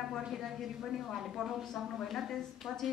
महिना पर्खिँदाखेरि पनि उहाँले पठाउनु सक्नु भएन। त्यसपछि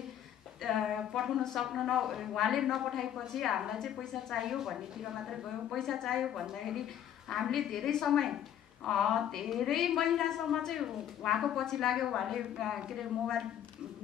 पठाउन सक्नु न उहाँले नपठाएपछि हामीलाई चाहिँ पैसा चाहियो भन्नेतिर मात्रै गयो पैसा चाहियो भन्दाखेरि हामीले धेरै समय धेरै महिनासम्म चाहिँ उहाँको पछि लाग्यो। उहाँले के अरे मोबाइल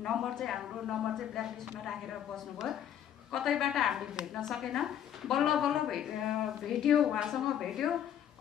नम्बर चाहिँ हाम्रो नम्बर चाहिँ ब्ल्याकलिस्टमा राखेर बस्नुभयो। कतैबाट हामीले भेट्न सकेन। बल्ल बल्ल अ, भेट्यो उहाँसँग भेट्यो।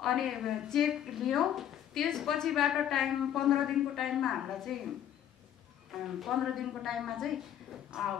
अनि चेक लियौँ। त्यसपछिबाट टाइम पन्ध्र दिनको टाइममा हामीलाई चाहिँ पन्ध्र दिनको टाइममा चाहिँ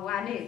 उहाँले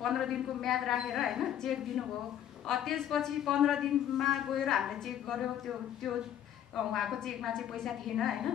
पन्ध्र दिनको म्याद राखेर होइन चेक दिनुभयो। त्यसपछि पन्ध्र दिनमा गएर हामीले चेक गऱ्यौँ त्यो त्यो उहाँको चेकमा चाहिँ पैसा थिएन होइन।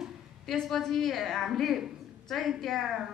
त्यसपछि हामीले चाहिँ त्यहाँ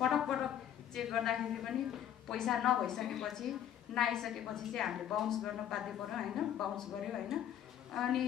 पटक पटक चेक गर्दाखेरि पनि पैसा नभइसकेपछि नआइसकेपछि चाहिँ हामीले बााउन्स गर्न बाध्य पऱ्यो होइन। बााउन्स गऱ्यो होइन। अनि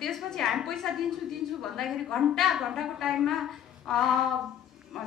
त्यसपछि हामी पैसा दिन्छु दिन्छु भन्दाखेरि घन्टा घन्टाको टाइममा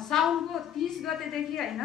साउनको तिस गतेदेखि होइन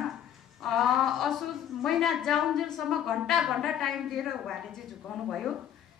असोज महिना जाउन्जेलसम्म घन्टा घन्टा टाइम दिएर उहाँले चाहिँ झुकाउनु भयो।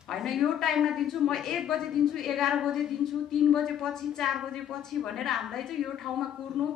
होइन यो टाइममा दिन्छु म एक बजे दिन्छु एघार बजे दिन्छु तिन बजे पछि चार बजे पछि भनेर हामीलाई चाहिँ यो ठाउँमा कुर्नु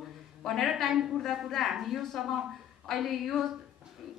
भनेर टाइम कुर्दा कुर्दा हामी योसँग अहिले यो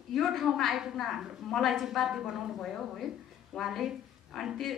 यो ठाउँमा आइपुग्न हाम्रो मलाई चाहिँ बाध्य बनाउनु भयो है उहाँले। अनि त्यो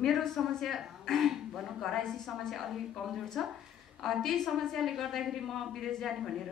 मेरो समस्या भनौँ घराइसी समस्या अलिक कमजोर छ। त्यही समस्याले गर्दाखेरि म विदेश जाने भनेर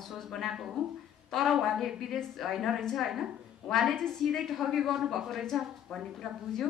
सोच बनाएको हुँ। तर उहाँले विदेश होइन रहेछ होइन? उहाँले चाहिँ सिधै ठगी गर्नुभएको रहेछ भन्ने कुरा बुझ्यो।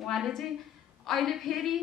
उहाँले चाहिँ अहिले फेरि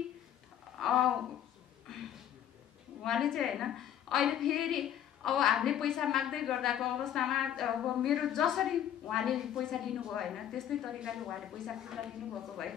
उहाँले चाहिँ होइन अहिले फेरि अब हामीले पैसा माग्दै गर्दाको अवस्थामा अब मेरो जसरी उहाँले पैसा लिनुभयो होइन त्यस्तै तरिकाले उहाँले पैसा फिर्ता लिनुभएको भए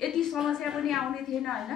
यति समस्या पनि आउने थिएन होइन।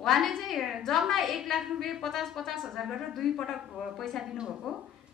उहाँले चाहिँ जम्मा एक लाख रुपियाँ पचास पचास हजार गरेर दुई पटक पैसा दिनुभएको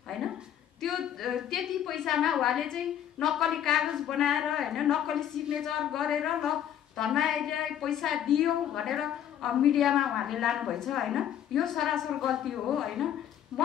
होइन। त्यो त्यति पैसामा उहाँले चाहिँ नक्कली कागज बनाएर होइन नक्कली सिग्नेचर गरेर ल धनमाइलाई पैसा दियौँ भनेर मिडियामा उहाँले लानुभएछ होइन। यो सरासर गल्ती हो होइन। म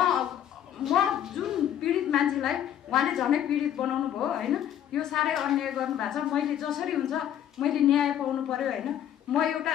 म जुन पीडित मान्छेलाई उहाँले झनै पीडित बनाउनु भयो होइन? यो साह्रै अन्याय गर्नुभएको छ। मैले जसरी हुन्छ मैले न्याय पाउनु पऱ्यो होइन? म एउटा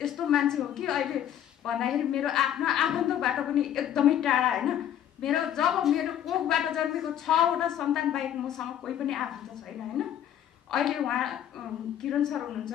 यस्तो मान्छे हो कि अहिले भन्दाखेरि मेरो आफ्नो आफन्तबाट पनि एकदमै टाढा होइन? मेरो जब मेरो कोखबाट जन्मेको छवटा सन्तान बाहेक मसँग कोही पनि आफन्त छैन होइन? अहिले उहाँ किरण सर हुनुहुन्छ।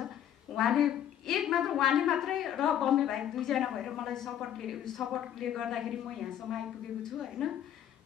उहाँले एक मात्र उहाँले मात्रै र बम्बे बाहेक दुईजना भएर मलाई सपोर्टले सपोर्टले गर्दाखेरि म यहाँसम्म आइपुगेको छु होइन?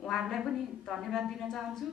उहाँहरूलाई पनि धन्यवाद दिन चाहन्छु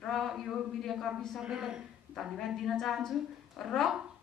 र यो मिडियाकर्मी सबैलाई धन्यवाद दिन चाहन्छु र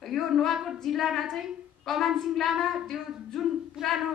यो नुवाकोट जिल्लामा चाहिँ कमान सिंह लामा त्यो जुन पुरानो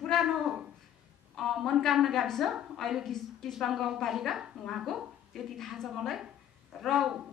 पुरानो मनकामना गाविस अहिले किस किसपाङ गाउँपालिका उहाँको त्यति थाहा छ मलाई। र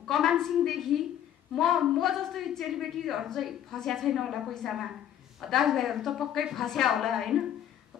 कमान सिंहदेखि म म जस्तै चेलीबेटीहरू चाहिँ फस्या छैन होला पैसामा। दाजुभाइहरू त पक्कै फस्या होला होइन।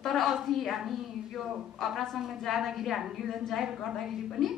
तर अस्ति हामी यो अपरासनमा जाँदाखेरि हामी निवेदन जाहेर गर्दाखेरि पनि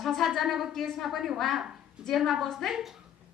छ सातजनाको केसमा पनि उहाँ जेलमा बस्दै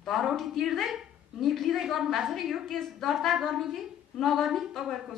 धरौटी तिर्दै निक्लिँदै गर्नु भएको छ यो केस दर्ता गर्ने कि नगर्ने तपाईँहरूको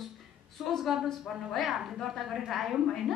सोच गर्नुहोस् भन्नुभयो। हामीले दर्ता गरेर आयौँ होइन।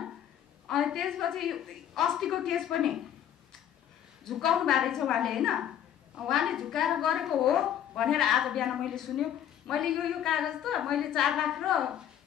अनि त्यसपछि अस्तिको केस पनि झुकाउनु भएको रहेछ उहाँले होइन। उहाँले झुकाएर गरेको हो भनेर आज बिहान मैले सुन्यो। मैले यो यो कागज त मैले चार लाख र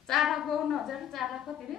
चार लाख बाउन्न हजार र चार लाख कति रे?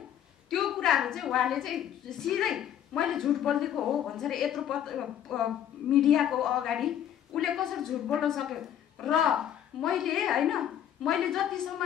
त्यो कुराहरू चाहिँ उहाँले चाहिँ सिधै मैले झुट बोलिदिएको हो भन्छ अरे यत्रो पत अ, मिडियाको अगाडि उसले कसरी झुट बोल्न सक्यो? र मैले होइन मैले जतिसम्म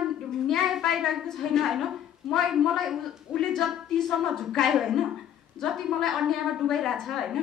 न्याय पाइरहेको छैन होइन म मलाई उसले जतिसम्म झुक्कायो होइन जति मलाई अन्यायमा डुबाइरहेछ होइन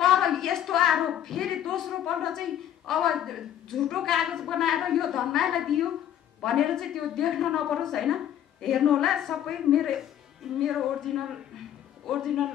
तर यस्तो आरोप फेरि दोस्रो पल्ट चाहिँ अब झुटो कागज बनाएर यो धनमायालाई दियो भनेर चाहिँ त्यो देख्न नपरोस् होइन? हेर्नु होला सबै मेरो मेरो ओरिजिनल ओरिजिनल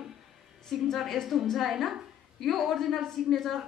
सिग्नेचर यस्तो हुन्छ होइन? यो ओरिजिनल सिग्नेचर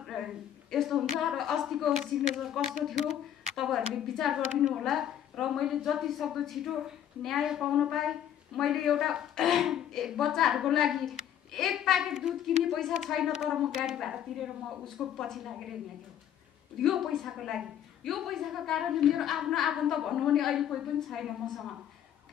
यस्तो हुन्छ र अस्तिको सिग्नेचर कस्तो थियो तपाईँहरूले विचार गरिदिनु होला र मैले जति सक्दो छिटो न्याय पाउन पाएँ मैले एउटा बच्चाहरूको लागि एक प्याकेट दुध किन्ने पैसा छैन तर म गाडी भाडा तिरेर म उसको पछि लागेर हिँडेको यो पैसाको लागि। यो पैसाको कारणले मेरो आफ्नो आफन्त भन्नु भने अहिले कोही पनि छैन मसँग।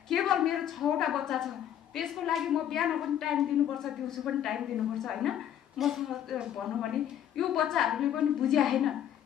केवल मेरो छवटा बच्चा छ। त्यसको लागि म बिहान पनि टाइम दिनुपर्छ दिउँसो पनि टाइम दिनुपर्छ होइन? मसँग भनौँ भने यो बच्चाहरूले पनि बुझ्या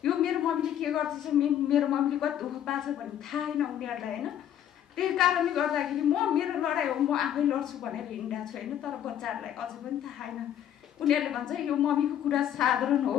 यो मेरो मम्मीले के गर्दैछ मेरो मम्मीले कति दुःख पाएको छ भन्ने थाहा छैन उनीहरूलाई होइन? त्यही कारणले गर्दाखेरि म मेरो लडाइँ हो म आफै लड्छु भनेर हिँडिरहेको छु होइन? तर बच्चाहरूलाई अझै पनि थाहा छैन। उनीहरूले भन्छ यो मम्मीको कुरा साधारण हो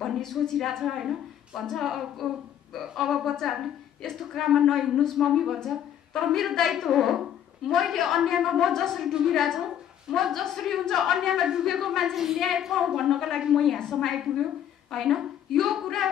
भन्ने सोचिरहेछ होइन? भन्छ अब बच्चाहरूले यस्तो काममा नहिँड्नुहोस् मम्मी भन्छ तर मेरो दायित्व हो मैले अन्यायमा म जसरी डुबिरहेको छु म जसरी हुन्छ अन्यायमा डुबेको मान्छे न्याय पाउँ भन्नको लागि म यहाँसम्म आइपुग्यो होइन? यो कुरा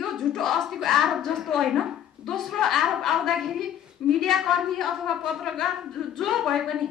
यो झुटो अस्तिको आरोप जस्तो होइन। दोस्रो आरोप आउँदाखेरि मिडियाकर्मी अथवा पत्रकार जो भए पनि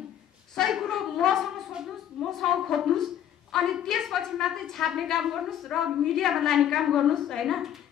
सही कुरो मसँग सोध्नुहोस् मसँग खोज्नुहोस् अनि त्यसपछि मात्रै छाप्ने काम गर्नुहोस् र मिडियामा लाने काम गर्नुहोस् होइन?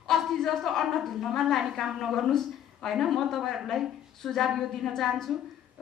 अस्ति जस्तो अन्न धुन्नमा लाने काम नगर्नुहोस् होइन? म तपाईँहरूलाई सुझाव यो दिन चाहन्छु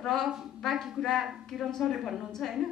र बाँकी कुरा किरण सरले भन्नुहुन्छ होइन?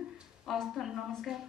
हस् त नमस्कार।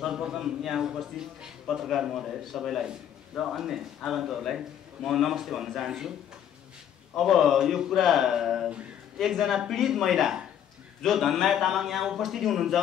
सर्वप्रथम यहाँ उपस्थित पत्रकार महोदय सबैलाई र अन्य आगन्तहरूलाई म नमस्ते भन्न चाहन्छु। अब यो कुरा एकजना पीडित महिला जो धनमाया तामाङ यहाँ उपस्थित हुनुहुन्छ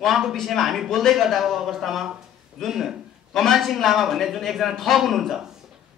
उहाँको विषयमा हामी बोल्दै गर्दाको अवस्थामा जुन कमान सिंह लामा भन्ने जुन एकजना ठग हुनुहुन्छ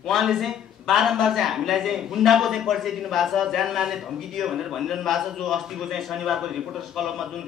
उहाँले चाहिँ बारम्बार चाहिँ हामीलाई चाहिँ गुन्डाको चाहिँ परिचय दिनुभएको छ ज्यान मार्ने धम्की दियो भनेर भनिरहनु भएको छ जो अस्तिको चाहिँ शनिबारको रिपोर्टर्स क्लबमा जुन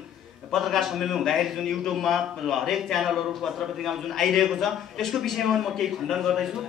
पत्रकार सम्मेलन हुँदाखेरि जुन युट्युबमा हरेक च्यानलहरू पत्र पत्रिकामा जुन आइरहेको छ यसको विषयमा म केही खण्डन गर्दैछु।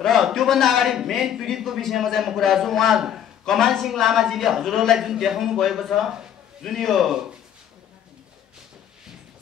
र त्योभन्दा अगाडि मेन पीडितको विषयमा चाहिँ म कुरा गर्छु। उहाँ कमान सिंह लामाजीले हजुरहरूलाई जुन देखाउनु भएको छ जुन यो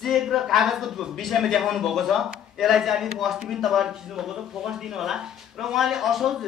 चेक र कागजको विषयमा देखाउनु भएको छ यसलाई चाहिँ अलिक अस्ति पनि तपाईँहरू खिच्नु भएको छ फोकस दिनु होला र उहाँले असोज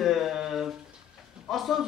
असोज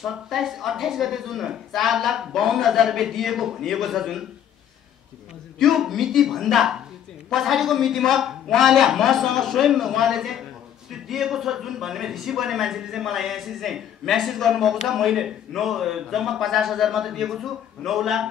सत्ताइस अठाइस गते जुन चार लाख बाहन्न हजार रुपियाँ दिएको भनिएको छ जुन त्यो मितिभन्दा पछाडिको मितिमा उहाँले मसँग स्वयं उहाँले चाहिँ त्यो दिएको छ जुन भन्ने रिसिभ गर्ने मान्छेले चाहिँ मलाई यहाँ यसरी चाहिँ म्यासेज गर्नुभएको छ मैले नौ जम्मा पचास हजार मात्रै दिएको छु नौ लाख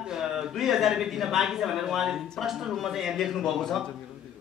दुई हजार रुपियाँ दिन बाँकी छ भनेर उहाँले प्रष्ट रूपमा चाहिँ यहाँ लेख्नु भएको छ।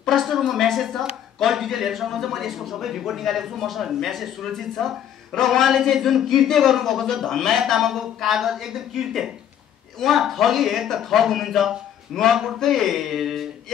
प्रष्ट रूपमा म्यासेज छ कल डिटेल हेर्न सक्नुहुन्छ मैले यसको सबै रिपोर्ट निकालेको छु मसँग म्यासेज सुरक्षित छ। र उहाँले चाहिँ जुन कृत्य गर्नुभएको छ धनमाया तामाङको कागज एकदम कृत्य। उहाँ ठगी एक त ठग हुनुहुन्छ नुवाकोटकै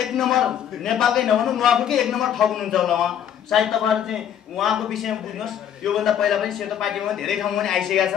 एक नम्बर नेपालकै नभनौँ नुवाकोटकै एक नम्बर ठग हुनुहुन्छ होला उहाँ। सायद तपाईँहरू चाहिँ उहाँको विषयमा बुझ्नुहोस्। योभन्दा पहिला पनि सेतो पार्टीमा धेरै ठाउँमा पनि आइसकेका छ।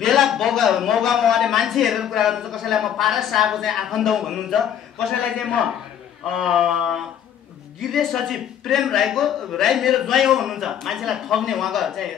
बेला बौगा मौगामा उहाँले मान्छे हेरेर कुरा गर्नुहुन्छ। कसैलाई म पारस शाहको चाहिँ आफन्त हुँ भन्नुहुन्छ। कसैलाई चाहिँ म गृह सचिव प्रेम राईको राई मेरो ज्वाइँ हो भन्नुहुन्छ। मान्छेलाई ठग्ने उहाँको चाहिँ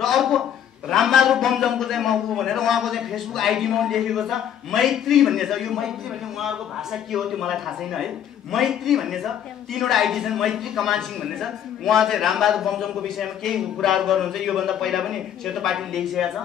र अर्को रामबहादुर बमजमको चाहिँ म ऊ भनेर उहाँको चाहिँ फेसबुक आइडीमा लेखेको छ। मैत्री भन्ने छ। यो मैत्री भन्ने उहाँहरूको भाषा के हो त्यो मलाई थाहा छैन है। मैत्री भन्ने छ। तिनवटा आइडी छन्। मैत्री कमान सिंह भन्ने छ। उहाँ चाहिँ रामबहादुर बमजमको विषयमा केही कुराहरू गर्नुहुन्छ। योभन्दा पहिला पनि सेतो पार्टीले लेखिसकेका छ।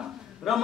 र म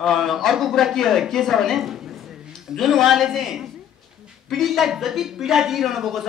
अर्को कुरा के के छ भने जुन उहाँले चाहिँ पीडितलाई जति पीडा दिइरहनु भएको छ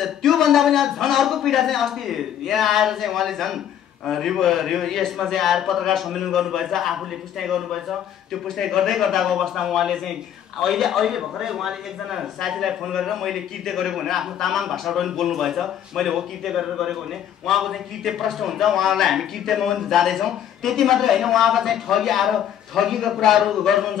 त्योभन्दा पनि झन् अर्को पीडा चाहिँ अस्ति यहाँ आएर चाहिँ उहाँले झन् यसमा चाहिँ आएर पत्रकार सम्मेलन गर्नुभएछ आफूले पुस्ताइ गर्नुभएछ। त्यो पुस्ताइ गर्दै गर्दाको अवस्थामा उहाँले चाहिँ अहिले अहिले भर्खरै उहाँले एकजना साथीलाई फोन गरेर मैले कृत्य गरेको भनेर आफ्नो तामाङ भाषाबाट पनि बोल्नुभएछ। मैले हो कृत्य गरेर गरेको भने उहाँको चाहिँ कृत्य प्रश्न हुन्छ उहाँलाई हामी कृत्यमा पनि जाँदैछौँ। त्यति मात्रै होइन उहाँको चाहिँ ठगी आएर ठगीको कुराहरू गर्नुहुन्छ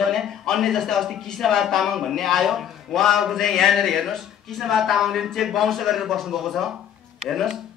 भने अन्य जस्तै अस्ति कृष्णबहादुर तामाङ भन्ने आयो। उहाँको चाहिँ यहाँनिर हेर्नुहोस् कृष्णबहादुर तामाङले चेक बााउन्स गरेर बस्नुभएको छ। हेर्नुहोस्।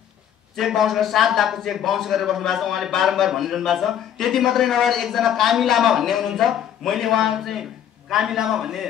चेक बााउन्स गरेर सात लाखको चेक बााउन्स गरेर बस्नु भएको छ। उहाँले बारम्बार भनिरहनु भएको छ। त्यति मात्रै नभएर एकजना कामी लामा भन्ने हुनुहुन्छ। मैले उहाँको चाहिँ कामी लामा भन्ने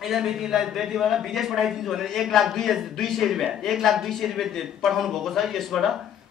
एकजना व्यक्तिलाई व्यक्तिबाट विदेश पठाइदिन्छु भनेर एक लाख दुई दुई सय रुपियाँ एक लाख दुई सय रुपियाँ पठाउनु भएको छ यसबाट।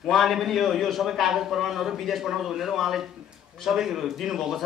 उहाँले पनि यो यो सबै कागज प्रमाणहरू विदेश पठाउँछु भनेर उहाँले सबै दिनुभएको छ।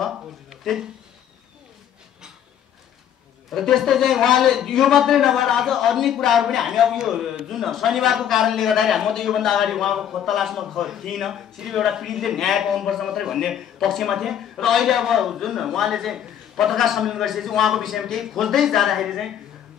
र त्यस्तै चाहिँ उहाँले यो मात्रै नभएर अझ अन्य कुराहरू पनि हामी अब यो जुन शनिबारको कारणले गर्दाखेरि म त योभन्दा अगाडि उहाँको खोज तलासमा थिइनँ सिर्फ एउटा पीडितले न्याय पाउनुपर्छ मात्रै भन्ने पक्षमा थिएँ। र अहिले अब जुन उहाँले चाहिँ पत्रकार सम्मेलन गरिसकेपछि उहाँको विषयमा केही खोज्दै जाँदाखेरि चाहिँ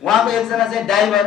उहाँको एकजना चाहिँ ड्राइभर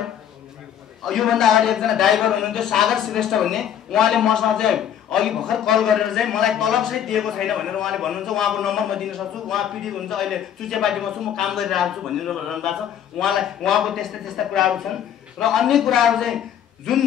योभन्दा अगाडि एकजना ड्राइभर हुनुहुन्थ्यो सागर श्रेष्ठ भन्ने। उहाँले मसँग चाहिँ अघि भर्खर कल गरेर चाहिँ मलाई तलब सहित दिएको छैन भनेर उहाँले भन्नुहुन्छ। उहाँको नम्बर म दिन सक्छु। उहाँ पीडित हुन्छ अहिले चुचे पार्टीमा छु म काम गरिरहेको छु भनिरहनु भएको छ। उहाँलाई उहाँको त्यस्ता त्यस्ता कुराहरू छन्। र अन्य कुराहरू चाहिँ जुन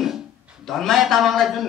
धनमाया तामाङलाई जुन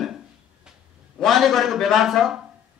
उहाँले गरेको व्यवहार छ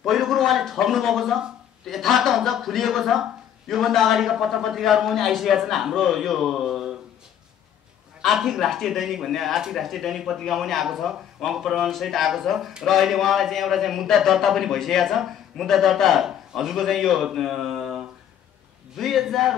पहिलो कुरो उहाँले ठग्नु भएको छ यथार्थ हुन्छ खुलिएको छ। योभन्दा अगाडिका पत्र पत्रिकाहरूमा पनि आइसकेका छन्। हाम्रो यो आर्थिक राष्ट्रिय दैनिक भन्ने आर्थिक राष्ट्रिय दैनिक पत्रिकामा पनि आएको छ। उहाँको प्रमाणसहित आएको छ। र अहिले उहाँलाई चाहिँ एउटा चाहिँ मुद्दा दर्ता पनि भइसकेको छ। मुद्दा दर्ता हजुरको चाहिँ यो दुई हजार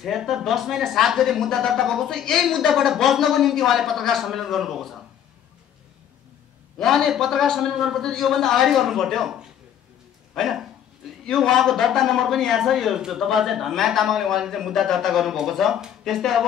छत्तर दस महिना सात गते मुद्दा दर्ता भएको छ। यही मुद्दाबाट बच्नको निम्ति उहाँले पत्रकार सम्मेलन गर्नुभएको छ। उहाँले पत्रकार सम्मेलन गर्नुपर्छ योभन्दा अगाडि गर्नु पर्थ्यो होइन? यो उहाँको दर्ता नम्बर पनि यहाँ छ। यो तपाईँ चाहिँ धनमाया तामाङले उहाँले चाहिँ मुद्दा दर्ता गर्नुभएको छ। त्यस्तै अब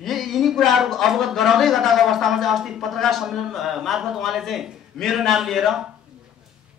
यिनी कुराहरू अवगत गराउँदै गर्दाको अवस्थामा चाहिँ अस्ति पत्रकार सम्मेलन मार्फत उहाँले चाहिँ मेरो नाम लिएर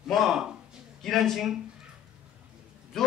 म किरण सिंह जो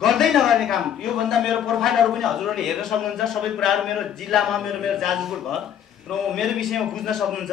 गर्दै नगर्ने काम योभन्दा मेरो प्रोफाइलहरू पनि हजुरहरूले हेर्न सक्नुहुन्छ। सबै कुराहरू मेरो जिल्लामा मेरो मेरो जाजुपुर घर। र मेरो विषयमा बुझ्न सक्नुहुन्छ।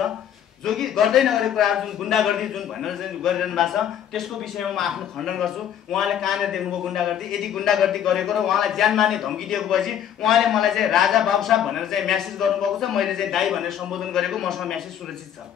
जो कि गर्दै नगरेको कुराहरू जुन गुन्डागर्दी जुन भनेर चाहिँ गरिरहनु भएको छ त्यसको विषयमा म आफ्नो खण्डन गर्छु। उहाँले कहाँनिर देख्नुभयो गुन्डागर्दी यदि गुन्डागर्दी गरेको र उहाँलाई ज्यान मार्ने धम्की दिएको भएपछि उहाँले मलाई चाहिँ राजा बाबुसाब भनेर चाहिँ म्यासेज गर्नुभएको छ मैले चाहिँ दाई भनेर सम्बोधन गरेको मसँग म्यासेज सुरक्षित छ।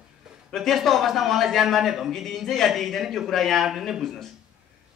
र त्यस्तो अवस्थामा उहाँलाई ज्यान मार्ने धम्की दिइन्छ या दिइँदैन त्यो कुरा यहाँहरूले नै बुझ्नुहोस्।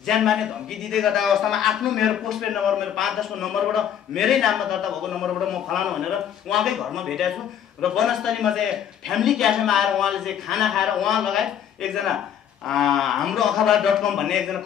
ज्यान मार्ने धम्की दिँदै गर्दा अवस्थामा आफ्नो मेरो पोस्टपेड नम्बर मेरो पाँच दसको नम्बरबाट मेरै नाममा दर्ता भएको नम्बरबाट म फलानु भनेर उहाँकै घरमा भेटेको छु। र वनस्थलीमा चाहिँ फ्यामिली क्याफेमा आएर उहाँले चाहिँ खाना खाएर उहाँ लगायत एकजना हाम्रो अखबार डट कम भन्ने एकजना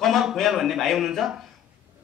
कमल खुयाल भन्ने भाइ हुनुहुन्छ।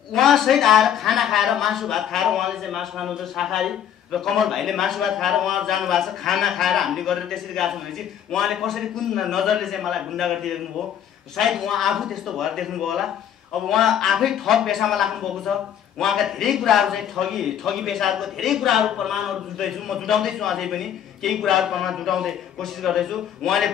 उहाँसहित आएर खाना खाएर मासु भात खाएर उहाँले चाहिँ मासु खानुहुन्छ शाकाहारी। र कमल भाइले मासु भात खाएर उहाँ जानुभएको छ खाना खाएर हामीले गरेर त्यसरी गएको छौँ भनेपछि उहाँले कसरी कुन नजरले चाहिँ मलाई गुन्डागर्दी देख्नुभयो? सायद उहाँ आफू त्यस्तो भएर देख्नुभयो होला। अब उहाँ आफै ठग पेसामा लाग्नुभएको छ। उहाँका धेरै कुराहरू चाहिँ ठगी ठगी पेसाहरूको धेरै कुराहरू प्रमाणहरू जुट्दैछु। म जुटाउँदैछु अझै पनि। केही कुराहरू प्रमाण जुटाउँदै कोसिस गर्दैछु। उहाँले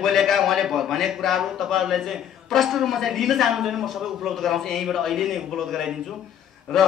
बोलेका उहाँले भनेका कुराहरू तपाईँहरूलाई चाहिँ प्रष्ट रूपमा चाहिँ लिन चाहनुहुन्छ भने म सबै उपलब्ध गराउँछु। यहीँबाट अहिले नै उपलब्ध गराइदिन्छु। र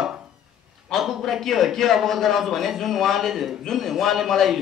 अर्को कुरा के के अवगत गराउँछु भने जुन उहाँले जुन उहाँले मलाई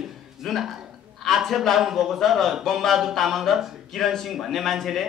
जुन आक्षेप लाग्नु भएको छ र बमबहादुर तामाङ र किरण सिंह भन्ने मान्छेले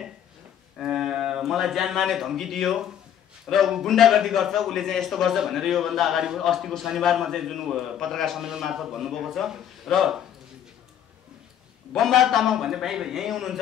मलाई ज्यान मार्ने धम्की दियो। र ऊ गुन्डागर्दी गर्छ उसले चाहिँ यस्तो गर्छ भनेर योभन्दा अगाडि अस्तिको शनिबारमा चाहिँ जुन पत्रकार सम्मेलन मार्फत भन्नुभएको छ। र बमबहादुर तामाङ भन्ने भाइ यहीँ हुनुहुन्छ।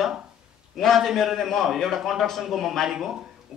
उहाँ चाहिँ मेरो चाहिँ म एउटा कन्स्ट्रक्सनको म मालिक हो।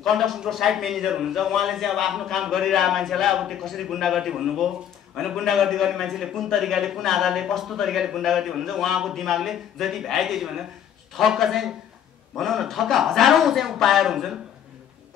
कन्स्ट्रक्सनको साइट म्यानेजर हुनुहुन्छ। उहाँले चाहिँ अब आफ्नो काम गरिरहेको मान्छेलाई अब त्यो कसरी गुन्डागर्दी भन्नुभयो। होइन गुन्डागर्दी गर्ने मान्छेले कुन तरिकाले कुन आधारले कस्तो तरिकाले गुन्डागर्दी भन्नुहुन्छ उहाँको दिमागले जति भ्याए त्यति भन्दा ठगका चाहिँ भनौँ न ठगका हजारौँ चाहिँ उपायहरू हुन्छन्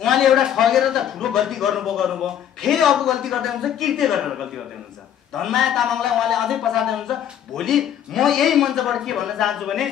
उहाँले एउटा ठगेर त ठुलो गल्ती गर्नुभयो गर्नुभयो। फेरि अर्को गल्ती गर्दै हुनुहुन्छ कृत्य गरेर गल्ती गर्दै हुनुहुन्छ? धनमाया तामाङलाई उहाँले अझै पछार्दै हुनुहुन्छ भोलि म यही मञ्चबाट के भन्न चाहन्छु भने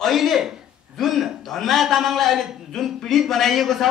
अहिले जुन धनमाया तामाङलाई अहिले जुन पीडित बनाइएको छ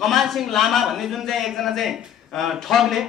कमान सिंह लामा भन्ने जुन चाहिँ एकजना चाहिँ ठगले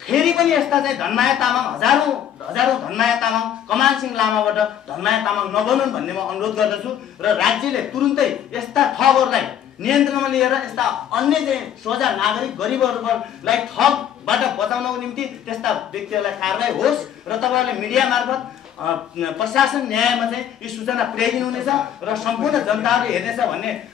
फेरि पनि यस्ता चाहिँ धनमाया तामाङ हजारौँ हजारौँ धनमाया तामाङ कमान सिंह लामाबाट धनमाया तामाङ नबनुन् भन्ने म अनुरोध गर्दछु र राज्यले तुरुन्तै यस्ता ठगहरूलाई नियन्त्रणमा लिएर यस्ता अन्य चाहिँ सोझा नागरिक गरिबहरूलाई ठगबाट बचाउनको निम्ति त्यस्ता व्यक्तिहरूलाई कारवाही होस् र तपाईँहरूले मिडिया मार्फत प्रशासन न्यायमा चाहिँ यो सूचना पुर्याइदिनु हुनेछ र सम्पूर्ण जनताहरूले हेर्नेछ भन्ने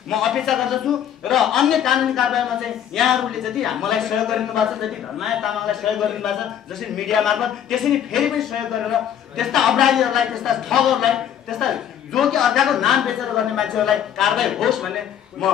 म अपेक्षा गर्दछु र अन्य कानुनी कारवाहीमा चाहिँ यहाँहरूले जति मलाई सहयोग गरिदिनु भएको छ जति धनमाया तामाङलाई सहयोग गरिदिनु भएको छ जसरी मिडिया मार्फत त्यसरी फेरि पनि सहयोग गरेर त्यस्ता अपराधीहरूलाई त्यस्ता ठगहरूलाई त्यस्ता जो कि अर्काको नाम बेचेर गर्ने मान्छेहरूलाई कारवाही होस् भन्ने म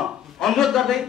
अनुरोध गर्दै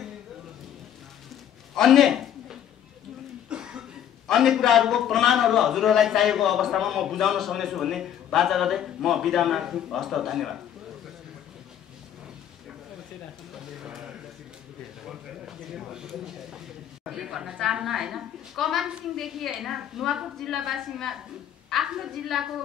अन्य अन्य कुराहरूको प्रमाणहरू हजुरहरूलाई चाहिएको अवस्थामा म बुझाउन सक्नेछु भन्ने बाचा गर्दै म बिदा माग्छु। हस्त धन्यवाद। भन्न चाहन्न होइन? कमान सिंहदेखि होइन नुवाकोट जिल्लावासीमा आफ्नो जिल्लाको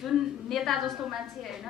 जुन नेता जस्तो मान्छे होइन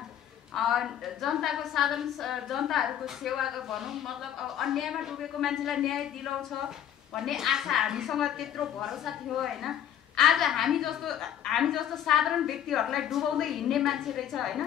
जनताको साधन जनताहरूको सेवाको भनौँ मतलब अन्यायमा डुबेको मान्छेलाई न्याय दिलाउँछ। भन्ने आशा हामीसँग त्यत्रो भरोसा थियो होइन। आज हामी जस्तो हामी जस्तो साधारण व्यक्तिहरूलाई डुबाउँदै हिँड्ने मान्छे रहेछ होइन।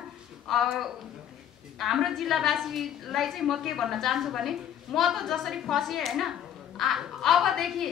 हाम्रो जिल्लावासीलाई चाहिँ म के भन्न चाहन्छु भने म त जसरी फसेँ होइन अबदेखि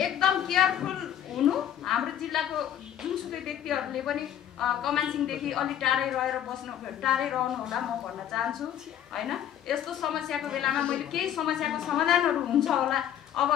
एकदम केयरफुल हुनु हाम्रो जिल्लाको जुनसुकै व्यक्तिहरूले पनि अ, कमान सिंहदेखि अलिक टाढै रहेर बस्नु टाढै रहनु होला म भन्न चाहन्छु होइन। यस्तो समस्याको बेलामा मैले केही समस्याको समाधानहरू हुन्छ होला अब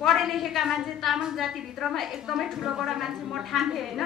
पढे लेखेका मान्छे तामाङ जातिभित्रमा एकदमै ठुलो बडा मान्छे म ठान्थेँ होइन?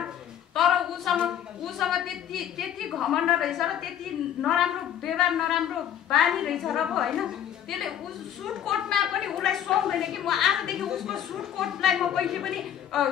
तर उसँग उसँग त्यति त्यति घमण्ड रहेछ र त्यति नराम्रो व्यवहार नराम्रो बानी रहेछ र पो होइन? त्यसले उ सुट कोटमा पनि उसलाई सुहाउँदैन कि म आजदेखि उसको सुट कोटलाई म कहिले पनि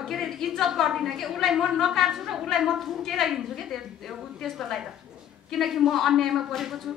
के अरे इज्जत गर्दिनँ कि उसलाई म नकाट्छु र उसलाई म थुकेर हिँड्छु कि त्यस्तोलाई त। किनकि म अन्यायमा परेको छु।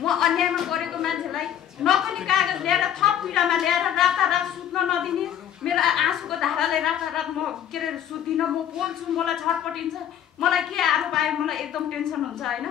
म अन्यायमा परेको मान्छेलाई नकली कागज ल्याएर थप पीडामा ल्याएर रातारात सुत्न नदिने। मेरो आँसुको धाराले रातारात म के अरे सुत्दिनँ म बोल्छु मलाई छटपटिन्छ। मलाई के आरोप आयो मलाई एकदम टेन्सन हुन्छ होइन?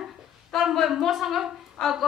तर म मसँग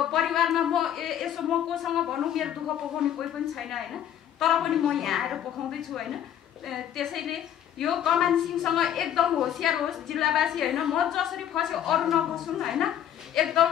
परिवारमा म यसो म कोसँग भनौँ मेरो दुःख पोखाउने कोही पनि छैन होइन? तर पनि म यहाँ आएर पोखाउँदैछु होइन? त्यसैले यो कमान सिंहसँग एकदम होसियार होस् जिल्लावासी होइन? म जसरी फस्यो अरू नफसुन् होइन? एकदम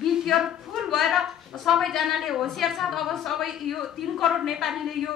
बी केयरफुल भएर सबैजनाले होसियार साथ अब सबै यो तिन करोड नेपालीले यो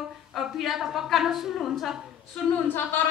पीडा त पक्का नसुन्नुहुन्छ सुन्नुहुन्छ तर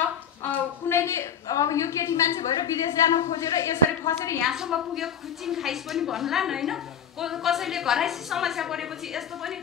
कुनैले अब यो केटी मान्छे भएर विदेश जान खोजेर यसरी फसेर यहाँसम्म पुग्यो खुचिङ खाइस पनि भन्लान् होइन? को- कसैले घराइसी समस्या परेपछि यस्तो पनि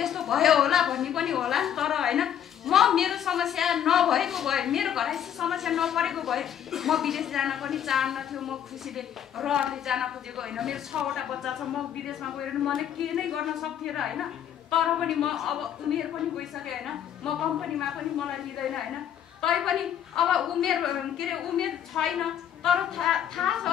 यस्तो भयो होला भन्ने पनि होला तर होइन म मेरो समस्या नभएको भए मेरो घराइसी समस्या नपरेको भए म विदेश जान पनि चाहन्न थियो म खुसीले रहरले जान खोजेको होइन। मेरो छवटा बच्चा छ म विदेशमा गएर पनि मैले के नै गर्न सक्थेँ र होइन। तर पनि म अब उमेर पनि गइसकेँ होइन। म कम्पनीमा पनि मलाई लिँदैन होइन। तैपनि अब उमेर के अरे उमेर छैन। तर थाहा थाहा छ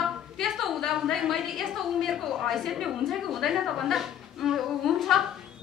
त्यस्तो हुँदा हुँदै मैले यस्तो उमेरको हैसियतले हुन्छ कि हुँदैन त भन्दा हुन्छ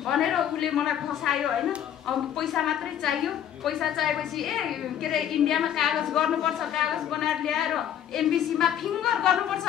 भनेर उसले मलाई फसायो होइन। पैसा मात्रै चाहियो। पैसा चाहिएपछि ए के अरे इन्डियामा कागज गर्नुपर्छ कागज बनाएर ल्याएर एमबिसीमा फिङ्गर गर्नुपर्छ।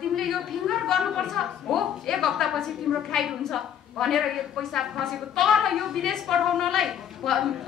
तिमीले यो फिङ्गर गर्नुपर्छ। हो एक हप्तापछि तिम्रो फ्लाइट हुन्छ। भनेर यो पैसा फसेको तर यो विदेश पठाउनलाई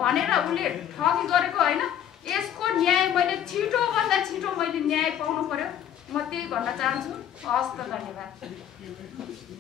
भनेर उसले ठगी गरेको होइन। यसको न्याय मैले छिटोभन्दा छिटो मैले न्याय पाउनु पर्यो। म त्यही भन्न चाहन्छु। हस् त धन्यवाद।